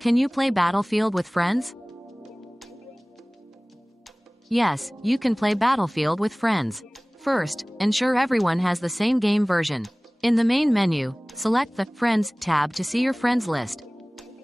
Can you play Battlefield with friends? Yes, you can play Battlefield with friends. First, ensure everyone has the same game version. In the main menu, select the Friends tab to see your friends list.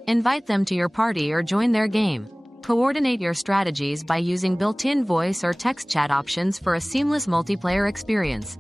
Invite them to your party or join their game. Coordinate your strategies by using built in voice or text chat options for a seamless multiplayer experience.